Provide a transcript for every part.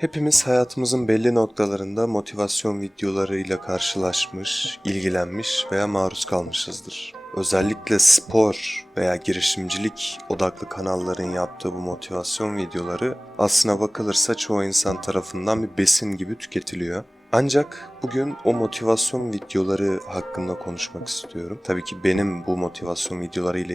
Hepimiz hayatımızın belli noktalarında motivasyon videolarıyla karşılaşmış, ilgilenmiş veya maruz kalmışızdır. Özellikle spor veya girişimcilik odaklı kanalların yaptığı bu motivasyon videoları aslına bakılırsa çoğu insan tarafından bir besin gibi tüketiliyor. Ancak bugün o motivasyon videoları hakkında konuşmak istiyorum. Tabii ki benim bu motivasyon videoları ile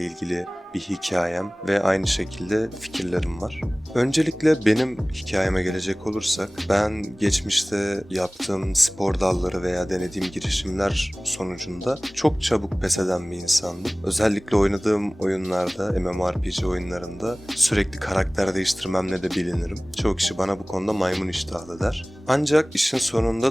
ilgili bir hikayem ve aynı şekilde fikirlerim var. Öncelikle benim hikayeme gelecek olursak ben geçmişte yaptığım spor dalları veya denediğim girişimler sonucunda çok çabuk pes eden bir insandım. Özellikle oynadığım oyunlarda, MMORPG oyunlarında sürekli karakter değiştirmemle de bilinirim. Çoğu kişi bana bu konuda maymun iştahlı der. Ancak işin sonunda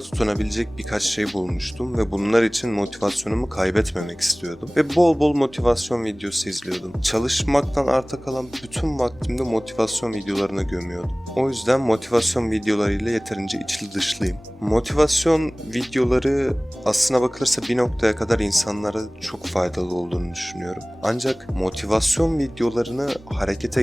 tutunabilecek birkaç şey bulmuştum ve bunlar için motivasyonumu kaybetmemek istiyordum. Ve bol bol motivasyon videosu izliyordum. Çalışmaktan arta kalan bütün vaktimde motivasyon videolarına gömüyordum. O yüzden motivasyon videolarıyla yeterince içli dışlıyım. Motivasyon videoları aslına bakılırsa bir noktaya kadar insanlara çok faydalı olduğunu düşünüyorum. Ancak motivasyon videolarını harekete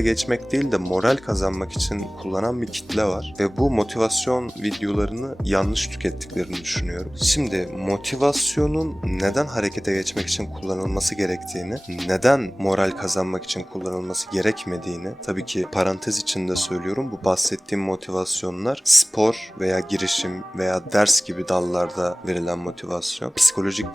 geçmek değil de moral kazanmak için kullanan bir kitle var. Ve bu motivasyon videolarını yanlış tükettiklerini düşünüyorum. Şimdi motivasyonun neden harekete geçmek için kullanılması gerektiğini, neden moral kazanmak için kullanılması gerekmediğini, tabii ki parantez içinde söylüyorum bu bahsettiğim motivasyonlar spor veya girişim veya ders gibi dallarda verilen motivasyon, psikolojik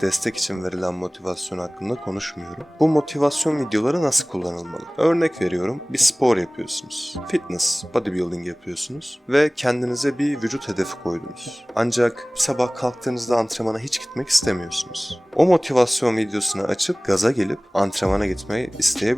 destek için verilen motivasyon hakkında konuşmuyorum. Bu motivasyon videoları nasıl kullanılmalı? Örnek veriyorum, bir spor yapıyorsunuz. Fitness, bodybuilding yapıyorsunuz ve kendinize bir vücut hedefi koydunuz. Ancak sabah kalktığınızda antrenmana hiç gitmek istemiyorsunuz. O motivasyon videosunu açıp gaza gelip antrenmana gitmeyi isteyebilirsiniz,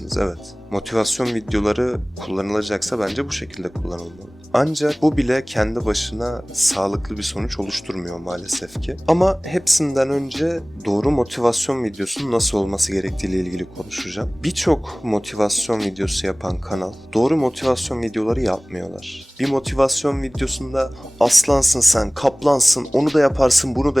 evet. Motivasyon videoları kullanılacaksa bence bu şekilde kullanılmalı. Ancak bu bile kendi başına sağlıklı bir sonuç oluşturmuyor maalesef ki. Ama hepsinden önce doğru motivasyon videosunun nasıl olması gerektiğiyle ilgili konuşacağım. Birçok motivasyon videosu yapan kanal doğru motivasyon videoları yapmıyorlar. Bir motivasyon videosunda aslansın sen, kaplansın, onu da yaparsın, bunu da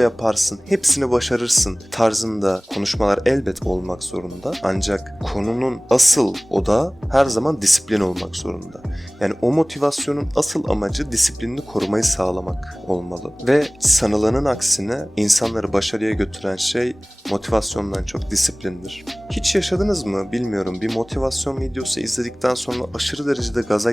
yaparsın, hepsini başarırsın tarzında konuşmalar elbet olmak zorunda. Ancak konunun asıl odağı her zaman disiplin olmak zorunda. Yani o motivasyonun asıl amacı disiplinini korumayı sağlamak olmalı. Ve sanılanın aksine insanları başarıya götüren şey motivasyondan çok disiplindir. Hiç yaşadınız mı bilmiyorum bir motivasyon videosu izledikten sonra aşırı derecede gaza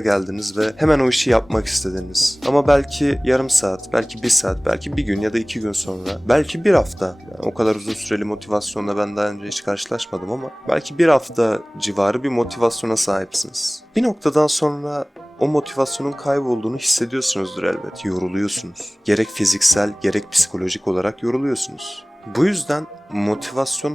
geldiniz ve hemen o işi yapmak istediniz. Ama belki yarım saat, belki bir saat, belki bir gün ya da iki gün sonra, belki bir hafta. Yani o kadar uzun süreli motivasyonla ben daha önce hiç karşılaşmadım ama belki bir hafta civarı bir motivasyona sahipsiniz. Bir noktadan sonra o motivasyonun kaybolduğunu hissediyorsunuzdur elbet. Yoruluyorsunuz. Gerek fiziksel gerek psikolojik olarak yoruluyorsunuz. Bu yüzden motivasyon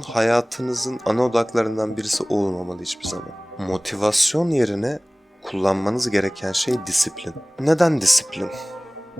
hayatınızın ana odaklarından birisi olmamalı hiçbir zaman. Motivasyon yerine kullanmanız gereken şey disiplin. Neden disiplin?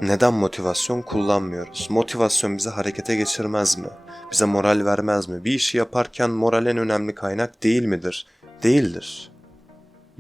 Neden motivasyon kullanmıyoruz? Motivasyon bizi harekete geçirmez mi? Bize moral vermez mi? Bir işi yaparken moral en önemli kaynak değil midir? Değildir.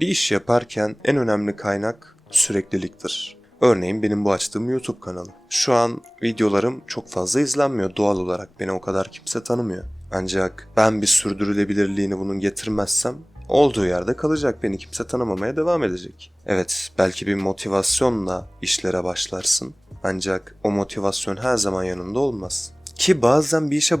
Bir iş yaparken en önemli kaynak sürekliliktir. Örneğin benim bu açtığım YouTube kanalı. Şu an videolarım çok fazla izlenmiyor doğal olarak. Beni o kadar kimse tanımıyor. Ancak ben bir sürdürülebilirliğini bunun getirmezsem olduğu yerde kalacak. Beni kimse tanımamaya devam edecek. Evet, belki bir motivasyonla işlere başlarsın. Ancak o motivasyon her zaman yanında olmaz. Ki bazen bir işe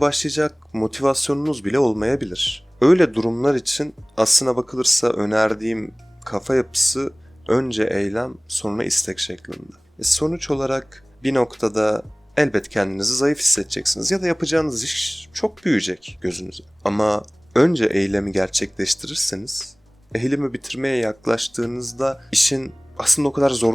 başlayacak motivasyonunuz bile olmayabilir. Öyle durumlar için aslına bakılırsa önerdiğim kafa yapısı önce eylem sonra istek şeklinde. E sonuç olarak bir noktada elbet kendinizi zayıf hissedeceksiniz ya da yapacağınız iş çok büyüyecek gözünüze. Ama önce eylemi gerçekleştirirseniz eylemi bitirmeye yaklaştığınızda işin aslında o kadar zor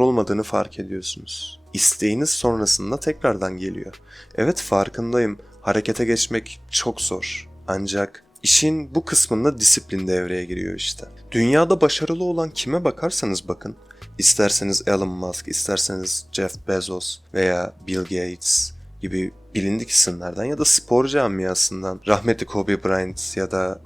olmadığını fark ediyorsunuz. İsteğiniz sonrasında tekrardan geliyor. Evet farkındayım. Harekete geçmek çok zor. Ancak işin bu kısmında disiplin devreye giriyor işte. Dünyada başarılı olan kime bakarsanız bakın. İsterseniz Elon Musk, isterseniz Jeff Bezos veya Bill Gates gibi bilindik isimlerden ya da spor camiasından rahmetli Kobe Bryant ya da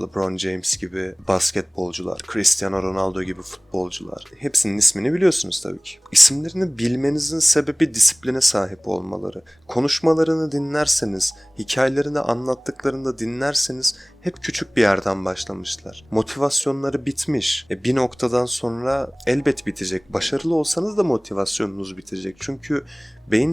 LeBron James gibi basketbolcular, Cristiano Ronaldo gibi futbolcular hepsinin ismini biliyorsunuz tabii ki. İsimlerini bilmenizin sebebi disipline sahip olmaları. Konuşmalarını dinlerseniz, hikayelerini anlattıklarında dinlerseniz hep küçük bir yerden başlamışlar. Motivasyonları bitmiş. E bir noktadan sonra elbet bitecek. Başarılı olsanız da motivasyonunuz bitecek. Çünkü beyin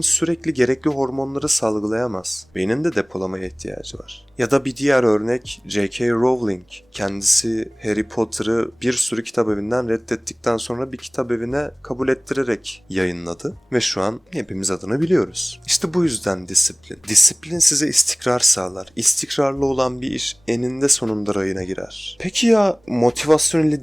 sürekli gerekli hormonları salgılayamaz. Beynin de depolamaya ihtiyacı var. Ya da bir diğer örnek J.K. Rowling. Kendisi Harry Potter'ı bir sürü kitap evinden reddettikten sonra bir kitap evine kabul ettirerek yayınladı. Ve şu an hepimiz adını biliyoruz. İşte bu yüzden disiplin. Disiplin size istikrar sağlar. İstikrarlı olan bir iş eninde sonunda rayına girer. Peki ya motivasyon ile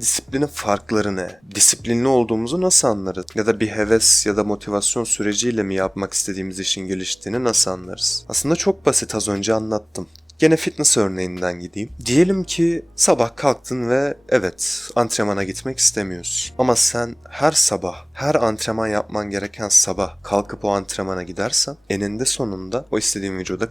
disiplinin farkları ne? Disiplinli olduğumuzu nasıl anlarız? Ya da bir heves ya da motivasyon süreciyle mi yapmak istediğimiz işin geliştiğini nasıl anlarız? Aslında çok basit az önce anlattım. Gene fitness örneğinden gideyim. Diyelim ki sabah kalktın ve evet antrenmana gitmek istemiyorsun. Ama sen her sabah, her antrenman yapman gereken sabah kalkıp o antrenmana gidersen eninde sonunda o istediğin vücuda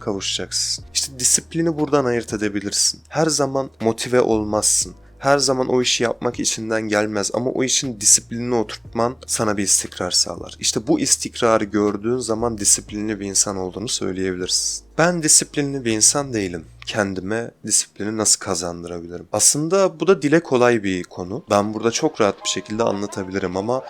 kavuşacaksın. İşte disiplini buradan ayırt edebilirsin. Her zaman motive olmazsın her zaman o işi yapmak içinden gelmez ama o işin disiplinini oturtman sana bir istikrar sağlar. İşte bu istikrarı gördüğün zaman disiplinli bir insan olduğunu söyleyebilirsin. Ben disiplinli bir insan değilim. Kendime disiplini nasıl kazandırabilirim? Aslında bu da dile kolay bir konu. Ben burada çok rahat bir şekilde anlatabilirim ama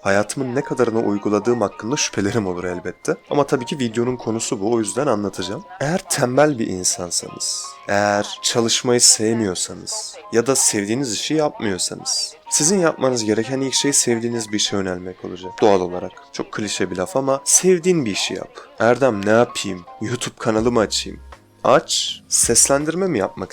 hayatımın ne kadarını uyguladığım hakkında şüphelerim olur elbette. Ama tabii ki videonun konusu bu o yüzden anlatacağım. Eğer tembel bir insansanız, eğer çalışmayı sevmiyorsanız ya da sevdiğiniz işi yapmıyorsanız sizin yapmanız gereken ilk şey sevdiğiniz bir işe yönelmek olacak. Doğal olarak. Çok klişe bir laf ama sevdiğin bir işi yap. Erdem ne yapayım? YouTube kanalımı açayım. Aç. Seslendirme mi yapmak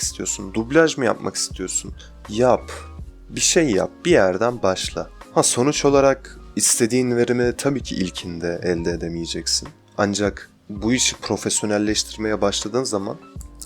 istiyorsun? Dublaj mı yapmak istiyorsun? Yap. Bir şey yap. Bir yerden başla. Ha sonuç olarak istediğin verimi tabii ki ilkinde elde edemeyeceksin. Ancak bu işi profesyonelleştirmeye başladığın zaman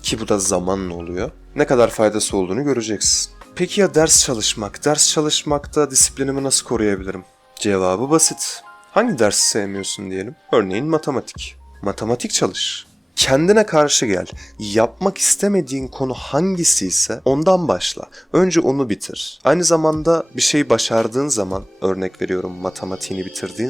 ki bu da zamanla oluyor. Ne kadar faydası olduğunu göreceksin. Peki ya ders çalışmak? Ders çalışmakta disiplinimi nasıl koruyabilirim? Cevabı basit. Hangi dersi sevmiyorsun diyelim? Örneğin matematik. Matematik çalış. Kendine karşı gel. Yapmak istemediğin konu hangisi ise ondan başla. Önce onu bitir. Aynı zamanda bir şey başardığın zaman, örnek veriyorum matematiğini bitirdiğin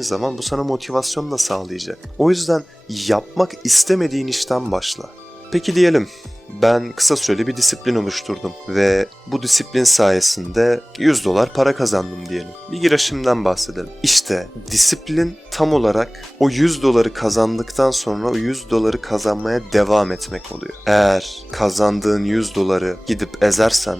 zaman bu sana motivasyon da sağlayacak. O yüzden yapmak istemediğin işten başla. Peki diyelim ben kısa süreli bir disiplin oluşturdum ve bu disiplin sayesinde 100 dolar para kazandım diyelim. Bir girişimden bahsedelim. İşte disiplin tam olarak o 100 doları kazandıktan sonra o 100 doları kazanmaya devam etmek oluyor. Eğer kazandığın 100 doları gidip ezersen,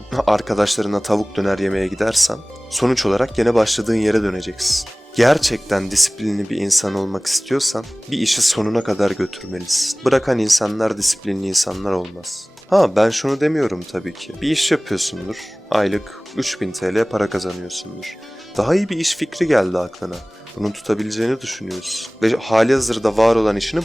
arkadaşlarına tavuk döner yemeye gidersen sonuç olarak yine başladığın yere döneceksin gerçekten disiplinli bir insan olmak istiyorsan bir işi sonuna kadar götürmelisin. Bırakan insanlar disiplinli insanlar olmaz. Ha ben şunu demiyorum tabii ki. Bir iş yapıyorsundur. Aylık 3000 TL para kazanıyorsundur. Daha iyi bir iş fikri geldi aklına. Bunun tutabileceğini düşünüyorsun. Ve hali hazırda var olan işini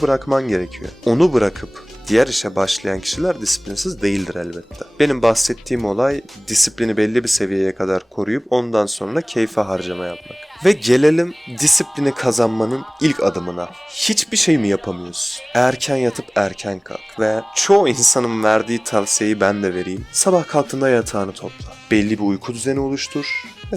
bırakman gerekiyor. Onu bırakıp diğer işe başlayan kişiler disiplinsiz değildir elbette. Benim bahsettiğim olay disiplini belli bir seviyeye kadar koruyup ondan sonra keyfe harcama yapmak. Ve gelelim disiplini kazanmanın ilk adımına. Hiçbir şey mi yapamıyorsun? Erken yatıp erken kalk. Ve çoğu insanın verdiği tavsiyeyi ben de vereyim. Sabah kalktığında yatağını topla. Belli bir uyku düzeni oluştur ve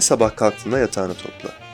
sabah kalktığında yatağını topla.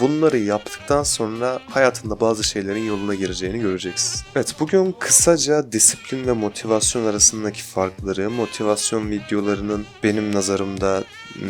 Bunları yaptıktan sonra hayatında bazı şeylerin yoluna gireceğini göreceksin. Evet bugün kısaca disiplin ve motivasyon arasındaki farkları, motivasyon videolarının benim nazarımda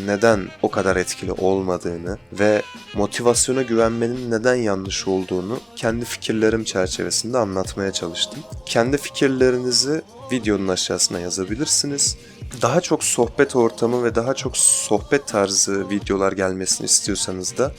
neden o kadar etkili olmadığını ve motivasyona güvenmenin neden yanlış olduğunu kendi fikirlerim çerçevesinde anlatmaya çalıştım. Kendi fikirlerinizi videonun aşağısına yazabilirsiniz. Daha çok sohbet ortamı ve daha çok sohbet tarzı videolar gelmesini istiyorsanız da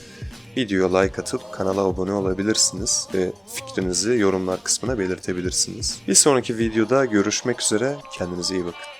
Videoya like atıp kanala abone olabilirsiniz ve fikrinizi yorumlar kısmına belirtebilirsiniz. Bir sonraki videoda görüşmek üzere. Kendinize iyi bakın.